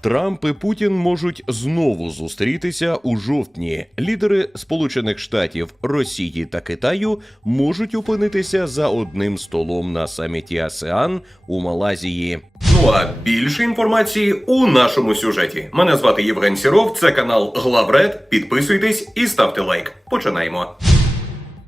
Трамп і Путін можуть знову зустрітися у жовтні. Лідери Сполучених Штатів, Росії та Китаю можуть опинитися за одним столом на саміті АСЕАН у Малайзії. Ну а більше інформації у нашому сюжеті. Мене звати Євген Сіров, це канал Главред. Підписуйтесь і ставте лайк. Починаємо.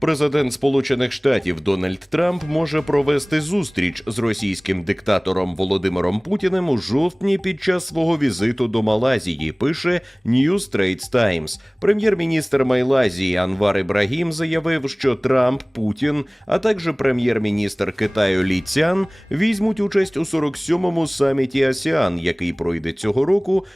Президент Сполучених Штатів Дональд Трамп може провести зустріч з російським диктатором Володимиром Путіним у жовтні під час свого візиту до Малайзії. Пише New Straits Times. Прем'єр-міністр Майлайзії Анвар Ібрагім заявив, що Трамп, Путін, а також прем'єр-міністр Китаю Лі Цян візьмуть участь у 47-му саміті АСіан, який пройде цього року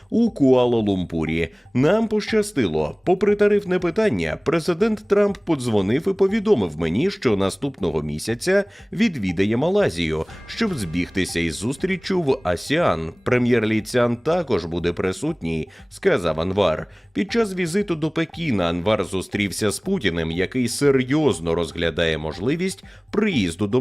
у Куала-Лумпурі. Нам пощастило. Попри тарифне питання, президент Трамп подзвонив і повідомив мені, що наступного місяця відвідає Малазію, щоб збігтися із зустрічю в АСіан. Прем'єр Лі Цян також буде присутній, сказав Анвар. Під час візиту до Пекіна Анвар зустрівся з Путіним, який серйозно розглядає можливість приїзду до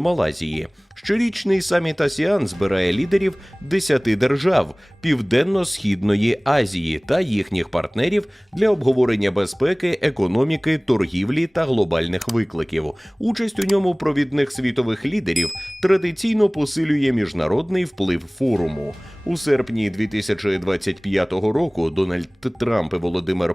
Малазії. Щорічний саміт АСіан збирає лідерів 10 держав Південно-Східної Азії та їхніх партнерів для обговорення безпеки, економіки, торгівлі та глобальних викликів. Участь у ньому провідних світових лідерів традиційно посилює міжнародний вплив форуму. У серпні 2025 року Дональд Трамп і Володимир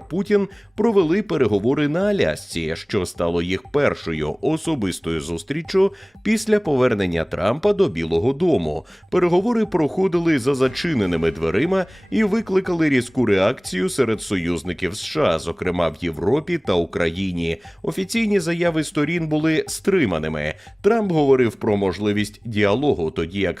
Путін провели переговори на Алясці, що стало їх першою особистою зустріччю після повернення Трампа до Білого Дому. Переговори проходили за зачиненими дверима і викликали різку реакцію серед союзників США, зокрема в Європі та Україні. Офіційні заяви сторін були стриманими. Трамп говорив про можливість діалогу, тоді як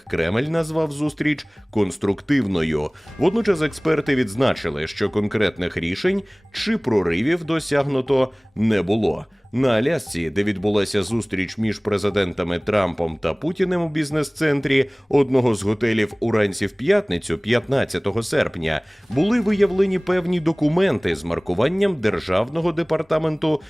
Кремль назвав зустріч конструктивною. Водночас експерти відзначили, що конкретних рішень чи проривів досягнуто не було. На Алясці, де відбулася зустріч між президентами Трампом та Путіним у бізнес-центрі одного з готелів уранці в п'ятницю, 15 серпня, були виявлені певні документи з маркуванням Державного департаменту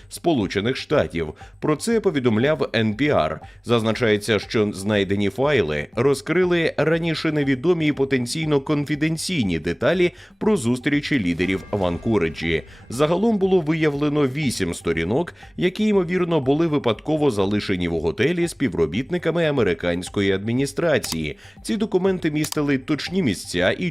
Сполучених Штатів. Про це повідомляв NPR. Зазначається, що знайдені файли розкрили раніше невідомі і потенційно конфіденційні деталі про зустрічі лідерів в Анкориджі. Загалом було виявлено вісім сторінок, які ймовірно були випадково залишені в готелі співробітниками американської адміністрації. Ці документи містили точні місця і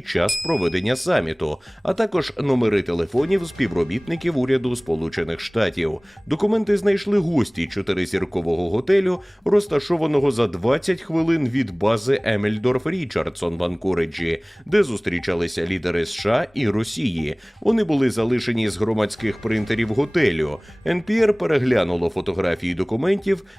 час проведення саміту, а також номери телефонів співробітників уряду Сполучених Штатів. Документи знайшли гості чотиризіркового готелю, розташованого за 20 хвилин від бази Емельдорф Річардсон в Анкориджі, де зустрічалися лідери США і Росії. Вони були залишені з громадських принтерів готелю. НПР переглянуло фотографії документів,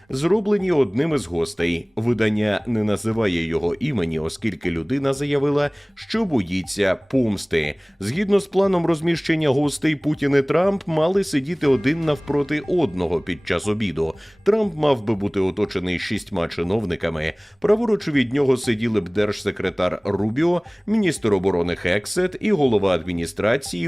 зроблені одним із гостей. Видання не називає його імені, оскільки людина заявила, що боїться помсти. Згідно з планом розміщення гостей Путін і Трамп мали сидіти один навпроти одного під час обіду. Трамп мав би бути оточений шістьма чиновниками. Праворуч від нього сиділи б держсекретар Рубіо, міністр оборони Хексет і голова адміністрації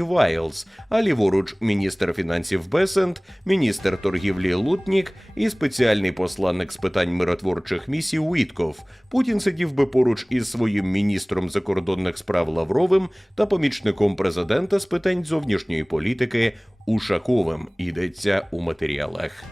Вайлз, а ліворуч міністр фінансів Бесент, міністр торгівлі Лутнік і спеціальний посланник з питань миротворчих місій Уітков. Путін сидів би поруч із своїм міністром закордонних справ Лавровим та помічником президента з питань зовнішньої політики Ушаковим. Йдеться у матеріалах.